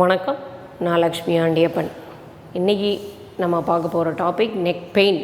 வணக்கம். நான் லக்ஷ்மி ஆண்டியப்பன். இன்றைக்கி நம்ம பார்க்க போகிற டாபிக் நெக் பெயின்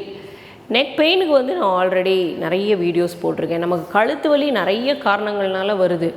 நெக் பெயினுக்கு வந்து நான் ஆல்ரெடி நிறைய வீடியோஸ் போட்டிருக்கேன். நமக்கு கழுத்து வலி நிறைய காரணங்கள்னால வருது.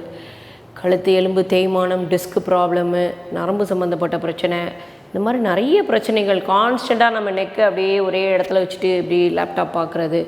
கழுத்து எலும்பு தேய்மானம் டிஸ்க் ப்ராப்ளமு நரம்பு சம்மந்தப்பட்ட பிரச்சனை இந்த மாதிரி நிறைய பிரச்சனைகள். கான்ஸ்டண்ட்டாக நம்ம நெக்கை அப்படியே ஒரே இடத்துல வச்சுட்டு இப்படி லேப்டாப் பார்க்குறது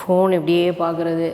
ஃபோன் இப்படியே பார்க்குறது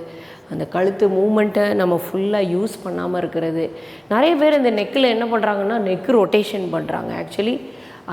அந்த கழுத்து மூமெண்ட்டை நம்ம ஃபுல்லாக யூஸ் பண்ணாமல் இருக்கிறது. நிறைய பேர் இந்த நெக்கில் என்ன பண்ணுறாங்கன்னா நெக்கு ரொட்டேஷன் பண்ணுறாங்க ஆக்சுவலி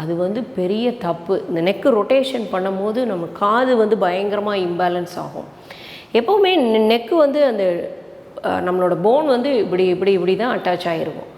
அது வந்து பெரிய தப்பு. இந்த நெக்கு ரொட்டேஷன் பண்ணும்போது நம்ம காது வந்து பயங்கரமாக இம்பேலன்ஸ் ஆகும். எப்போவுமே நெக்கு வந்து அந்த நம்மளோட போன் வந்து இப்படி இப்படி இப்படி தான் அட்டாச் ஆகிருக்கும்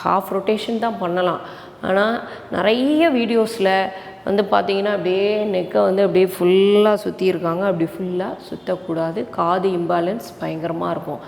ஹாஃப் ரொட்டேஷன் தான் பண்ணலாம். ஆனால் நிறைய வீடியோஸில் வந்து பார்த்தீங்கன்னா அப்படியே நெக்கை வந்து அப்படியே ஃபுல்லாக சுற்றியிருக்காங்க அப்படி ஃபுல்லாக சுற்றக்கூடாது காது இம்பேலன்ஸ் பயங்கரமாக இருக்கும்.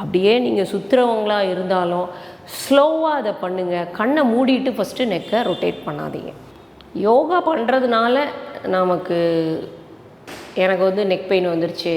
அப்படியே நீங்கள் சுற்றுறவங்களாக இருந்தாலும் ஸ்லோவாக அதை பண்ணுங்கள் கண்ணை மூடிட்டு ஃபஸ்ட்டு நெக்கை ரொட்டேட் பண்ணாதீங்க. யோகா பண்ணுறதுனால நமக்கு எனக்கு வந்து நெக் பெயின் வந்துருச்சு.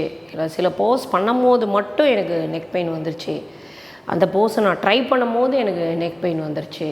சில போஸ் பண்ணும்போது மட்டும் எனக்கு நெக் பெயின் வந்துருச்சு. அந்த போஸை நான் ட்ரை பண்ணும் போது எனக்கு நெக் பெயின் வந்துருச்சு.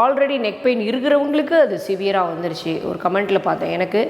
ஆல்ரெடி நெக் பெயின் இருக்கிறவங்களுக்கு அது சிவியராக வந்துருச்சு. ஒரு கமெண்ட்டில் பார்த்தேன். எனக்கு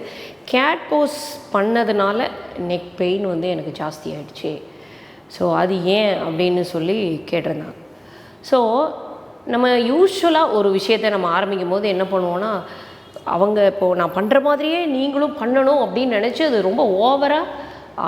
கேட் போஸ் பண்ணதுனால நெக் பெயின் வந்து எனக்கு ஜாஸ்தி ஆகிடுச்சு ஸோ அது ஏன் அப்படின்னு சொல்லி கேட்டிருந்தாங்க ஸோ நம்ம யூஸ்வலாக ஒரு விஷயத்தை நம்ம ஆரம்பிக்கும் போது என்ன பண்ணுவோன்னா அவங்க இப்போது நான் பண்ணுற மாதிரியே நீங்களும் பண்ணணும் அப்படின்னு நினச்சி அது ரொம்ப ஓவராக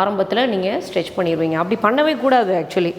ஆரம்பத்தில் நீங்கள் ஸ்ட்ரெச் பண்ணிடுவீங்க அப்படி பண்ணவே கூடாது ஆக்சுவலி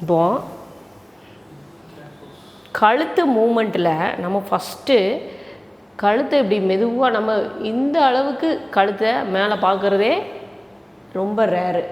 இப்போது கழுத்து மூமெண்ட்டில் நம்ம ஃபஸ்ட்டு கழுத்தை இப்படி மெதுவாக நம்ம இந்த அளவுக்கு கழுத்தை மேலே பார்க்குறதே ரொம்ப ரேரு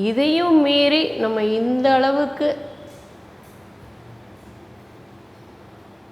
இதையும் மீறி நம்ம இந்த அளவுக்கு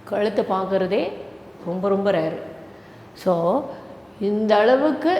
கழுத்தை பார்க்குறதே ரொம்ப ரொம்ப ரேரு ஸோ இந்த அளவுக்கு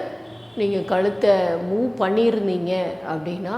நீங்கள் கழுத்தை மூவ் பண்ணியிருந்தீங்க அப்படின்னா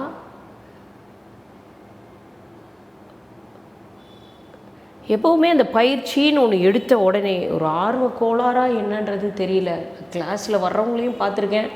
எப்போவுமே அந்த பயிற்சின்னு ஒன்று எடுத்த உடனே ஒரு ஆர்வ கோளாறாக என்னன்றது தெரியல. கிளாஸில் வர்றவங்களையும் பார்த்துருக்கேன்.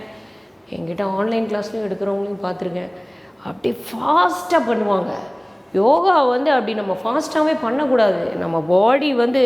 என்கிட்ட ஆன்லைன் கிளாஸ்லையும் எடுக்கிறவங்களையும் பார்த்துருக்கேன். அப்படி ஃபாஸ்ட்டாக பண்ணுவாங்க. யோகா வந்து அப்படி நம்ம ஃபாஸ்ட்டாகவே பண்ணக்கூடாது. நம்ம பாடி வந்து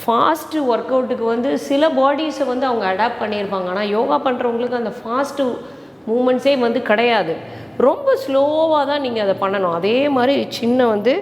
ஃபாஸ்ட்டு ஒர்க் அவுட்டுக்கு வந்து சில பாடிஸை வந்து அவங்க அடாப்ட் பண்ணியிருப்பாங்க. ஆனால் யோகா பண்ணுறவங்களுக்கு அந்த ஃபாஸ்ட்டு மூமெண்ட்ஸே வந்து கிடையாது. ரொம்ப ஸ்லோவாக தான் நீங்கள் அதை பண்ணணும். அதே மாதிரி சின்ன வந்து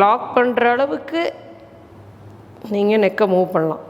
லாக் பண்ணுற அளவுக்கு நீங்கள் நெக்கை மூவ் பண்ணலாம்.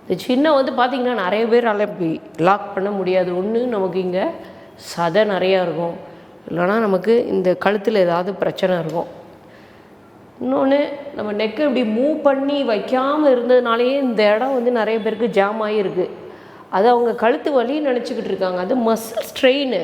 இந்த சின்ன வந்து பார்த்திங்கன்னா நிறைய பேரால் இப்படி லாக் பண்ண முடியாது. ஒன்று நமக்கு இங்கே சதை நிறையா இருக்கும். இல்லைன்னா நமக்கு இந்த கழுத்தில் ஏதாவது பிரச்சனை இருக்கும். இன்னொன்று நம்ம நெக்கை இப்படி மூவ் பண்ணி வைக்காமல் இருந்ததுனாலேயே இந்த இடம் வந்து நிறைய பேருக்கு ஜாம் ஆகிருக்கு அது அவங்க கழுத்து வலின்னு நினச்சிக்கிட்டு இருக்காங்க. அது மசில் ஸ்ட்ரெயின்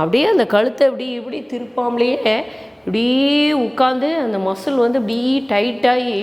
அப்படியே அந்த கழுத்தை இப்படி இப்படி திருப்பாமலேயே இப்படி உட்காந்து அந்த மசில் வந்து இப்படி டைட்டாகி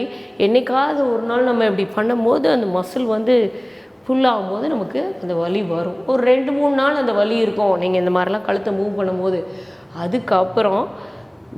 என்னைக்காவது ஒரு நாள் நம்ம இப்படி பண்ணும்போது அந்த மசில் வந்து ஃபுல்லாகும் போது நமக்கு அந்த வலி வரும். ஒரு ரெண்டு மூணு நாள் அந்த வலி இருக்கும். நீங்கள் இந்த மாதிரிலாம் கழுத்தை மூவ் பண்ணும்போது. அதுக்கப்புறம்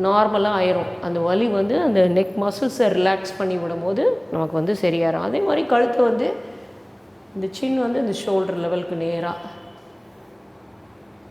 நார்மலாக ஆயிரும். அந்த வலி வந்து அந்த நெக் மசில்ஸை ரிலாக்ஸ் பண்ணி விடும்போது நமக்கு வந்து சரியாயிரும். அதே மாதிரி கழுத்தை வந்து இந்த சின் வந்து இந்த ஷோல்டர் லெவலுக்கு நேராக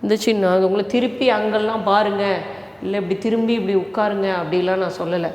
இந்த சின்ன அது உங்களை திருப்பி அங்கெல்லாம் பாருங்கள் இல்லை இப்படி திரும்பி இப்படி உட்காருங்க அப்படிலாம் நான் சொல்லலை.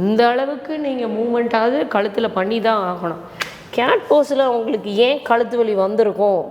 இந்த அளவுக்கு நீங்கள் மூமெண்ட்டாவது கழுத்தில் பண்ணி தான் ஆகணும். கேட் போஸில் உங்களுக்கு ஏன் கழுத்து வலி வந்திருக்கும்?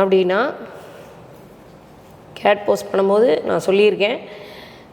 அப்படின்னா கேட் போஸ் பண்ணும்போது நான் சொல்லியிருக்கேன்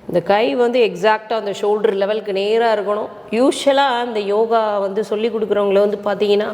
இந்த கை வந்து எக்ஸாக்டாக அந்த ஷோல்டர் லெவலுக்கு நேராக இருக்கணும். யூஸ்வலாக இந்த யோகா வந்து சொல்லி கொடுக்குறவங்கள வந்து பார்த்தீங்கன்னா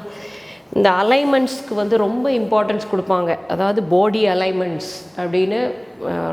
இந்த அலைன்மெண்ட்ஸ்க்கு வந்து ரொம்ப இம்பார்ட்டன்ஸ் கொடுப்பாங்க. அதாவது பாடி அலைன்மெண்ட்ஸ் அப்படின்னு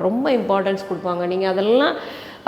ரொம்ப இம்பார்ட்டன்ஸ் கொடுப்பாங்க. நீங்கள் அதெல்லாம்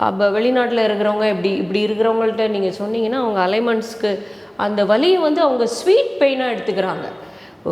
அப்போ வெளிநாட்டில் இருக்கிறவங்க இப்படி இப்படி இருக்கிறவங்கள்ட்ட நீங்கள் சொன்னீங்கன்னா அவங்க அலைன்மெண்ட்ஸ்க்கு அந்த வலியை வந்து அவங்க ஸ்வீட் பெயினாக எடுத்துக்கிறாங்க.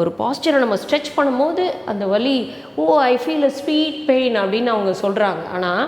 ஒரு பாஸ்டரை நம்ம ஸ்ட்ரெச் பண்ணும்போது அந்த வலி ஓ I feel a sweet pain அப்படின்னு அவங்க சொல்கிறாங்க ஆனால்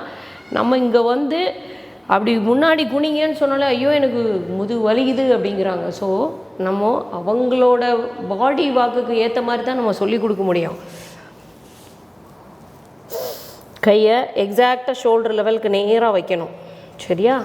நம்ம இங்கே வந்து அப்படி முன்னாடி குனிங்கன்னு சொன்னாலே ஐயோ எனக்கு முது வலிக்குது அப்படிங்கிறாங்க. ஸோ நம்ம அவங்களோட பாடி வாக்குக்கு ஏற்ற மாதிரி தான் நம்ம சொல்லி கொடுக்க முடியும். கையை எக்ஸாக்டாக ஷோல்டர் லெவலுக்கு நேராக வைக்கணும். சரியா?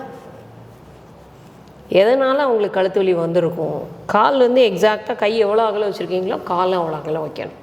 எதனால் அவங்களுக்கு கழுத்து வலி வந்திருக்கும்? கால் வந்து எக்ஸாக்டாக கை எவ்வளோ அகல வச்சுருக்கீங்களோ காலும் அவ்வளோ அகலை வைக்கணும்.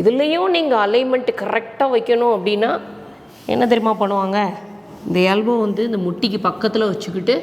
இதுலேயும் நீங்கள் அலைன்மெண்ட் கரெக்டாக வைக்கணும் அப்படின்னா என்ன தெரியுமா பண்ணுவாங்க? இந்த எல்போ வந்து இந்த முட்டிக்கு பக்கத்தில் வச்சுக்கிட்டு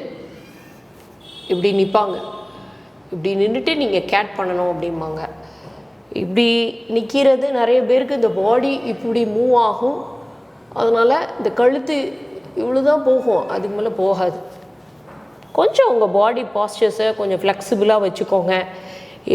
இப்படி நிற்பாங்க இப்படி நின்றுட்டு நீங்கள் கேட் பண்ணணும் அப்படிம்பாங்க. இப்படி நிற்கிறது நிறைய பேருக்கு இந்த பாடி இப்படி மூவ் ஆகும். அதனால் இந்த கழுத்து இவ்வளோ தான் போகும். அதுக்கு மேலே போகாது. கொஞ்சம் உங்கள் பாடி பாஸ்டர்ஸை கொஞ்சம் ஃப்ளெக்சிபிளாக வச்சுக்கோங்க.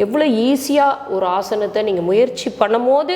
எவ்வளோ ஈஸியாக ஒரு ஆசனத்தை நீங்கள் முயற்சி பண்ணும்போது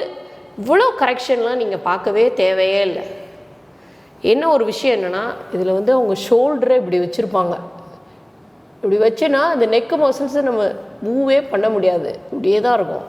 இவ்வளோ கரெக்ஷன்லாம் நீங்கள் பார்க்கவே தேவையே இல்லை. என்ன ஒரு விஷயம் என்னென்னா இதில் வந்து அவங்க ஷோல்டரை இப்படி வச்சுருப்பாங்க. இப்படி வச்சேன்னா அந்த நெக்கு மசில்ஸை நம்ம மூவே பண்ண முடியாது. இப்படியே தான் இருக்கும்.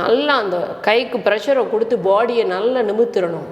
நல்லா அந்த கைக்கு ப்ரெஷரை கொடுத்து பாடியை நல்லா நிமித்திடணும்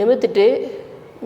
நிமித்திட்டு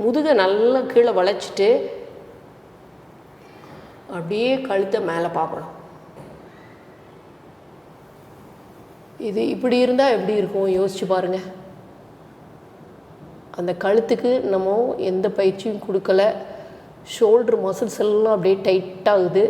முதுகை நல்லா கீழே வளைச்சிட்டு அப்படியே கழுத்தை மேலே பார்க்கணும். இது இப்படி இருந்தால் எப்படி இருக்கும்? யோசிச்சு பாருங்கள் அந்த கழுத்துக்கு நம்ம எந்த பயிற்சியும் கொடுக்கல. ஷோல்ட்ரு மசில்ஸ் எல்லாம் அப்படியே டைட்டாகுது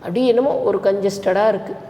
அப்படியே என்னமோ ஒரு கஞ்சஸ்டடாக இருக்குது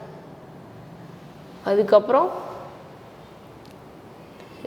அதுக்கப்புறம்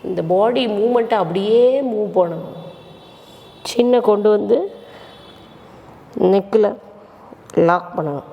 இந்த பாடி மூமெண்ட்டை அப்படியே மூவ் பண்ணணும். சின்ன கொண்டு வந்து நெக்கில் லாக் பண்ணணும்.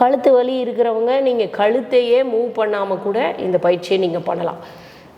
கழுத்து வலி இருக்கிறவங்க நீங்கள் கழுத்தையே மூவ் பண்ணாமல் கூட இந்த பயிற்சியை நீங்கள் பண்ணலாம்.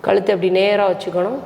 கழுத்தை அப்படி நேராக வச்சுக்கணும்.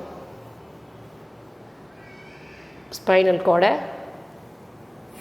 ஸ்பைனல் கோடை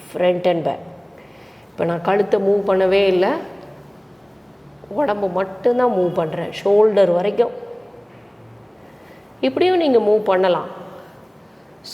ஃப்ரண்ட் அண்ட் பேக் இப்போ நான் கழுத்தை மூவ் பண்ணவே இல்லை. உடம்பு மட்டும்தான் மூவ் பண்ணுறேன் ஷோல்டர் வரைக்கும். இப்படியும் நீங்கள் மூவ் பண்ணலாம்.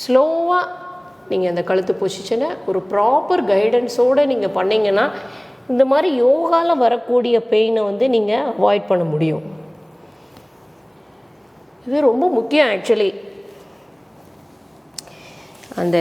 ஸ்லோவாக நீங்கள் அந்த கழுத்து பொசிஷனை ஒரு ப்ராப்பர் கைடன்ஸோடு நீங்கள் பண்ணிங்கன்னா இந்த மாதிரி யோகாவில் வரக்கூடிய பெயினை வந்து நீங்கள் அவாய்ட் பண்ண முடியும். இது ரொம்ப முக்கியம் ஆக்சுவலி அந்த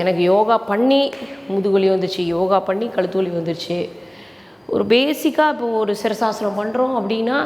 எனக்கு யோகா பண்ணி முதுகுலி வந்துச்சு யோகா பண்ணி கழுத்து வலி வந்துருச்சு ஒரு பேசிக்காக இப்போ ஒரு சிரசாசனம் பண்ணுறோம் அப்படின்னா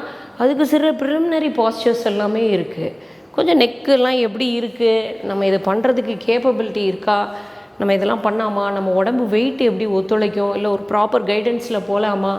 அதுக்கு சிறு ப்ரிலிமினரி பாஸ்டர்ஸ் எல்லாமே இருக்குது கொஞ்சம் நெக்கெல்லாம் எப்படி இருக்குது நம்ம இதை பண்ணுறதுக்கு கேப்பபிலிட்டி இருக்கா? நம்ம இதெல்லாம் பண்ணாமா? நம்ம உடம்பு வெயிட் எப்படி ஒத்துழைக்கும்? இல்லை ஒரு ப்ராப்பர் கைடன்ஸில் போகலாமா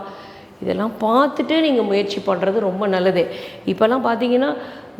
இதெல்லாம் பார்த்துட்டு நீங்கள் முயற்சி பண்ணுறது ரொம்ப நல்லது. இப்போல்லாம் பார்த்தீங்கன்னா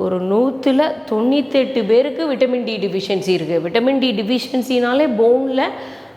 ஒரு நூற்றில் தொண்ணூத்தெட்டு பேருக்கு விட்டமின் டி டிஃபிஷியன்சி இருக்குது விட்டமின் டி டிஃபிஷியன்சினாலே போனில்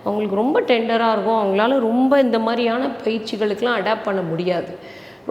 அவங்களுக்கு ரொம்ப டெண்டராக இருக்கும். அவங்களால ரொம்ப இந்த மாதிரியான பயிற்சிகளுக்கெலாம் அடாப்ட் பண்ண முடியாது.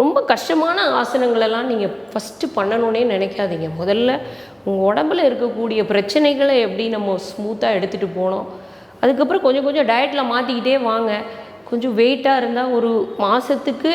ரொம்ப கஷ்டமான ஆசனங்களெல்லாம் நீங்கள் ஃபஸ்ட்டு பண்ணணுன்னே நினைக்காதீங்க. முதல்ல உங்கள் உடம்புல இருக்கக்கூடிய பிரச்சனைகளை எப்படி நம்ம ஸ்மூத்தாக எடுத்துகிட்டு போனோம் அதுக்கப்புறம் கொஞ்சம் கொஞ்சம் டயட்டில் மாற்றிக்கிட்டே வாங்க. கொஞ்சம் வெயிட்டாக இருந்தால் ஒரு மாதத்துக்கு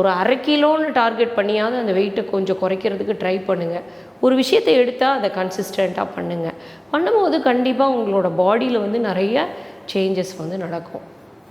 ஒரு அரை கிலோன்னு டார்கெட் பண்ணியாவது அந்த வெயிட்டை கொஞ்சம் குறைக்கிறதுக்கு ட்ரை பண்ணுங்கள் ஒரு விஷயத்தை எடுத்தால் அதை கன்சிஸ்டண்ட்டாக பண்ணுங்கள் பண்ணும்போது கண்டிப்பாக உங்களோட பாடியில் வந்து நிறைய சேஞ்சஸ் வந்து நடக்கும்.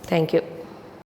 தேங்க்யூ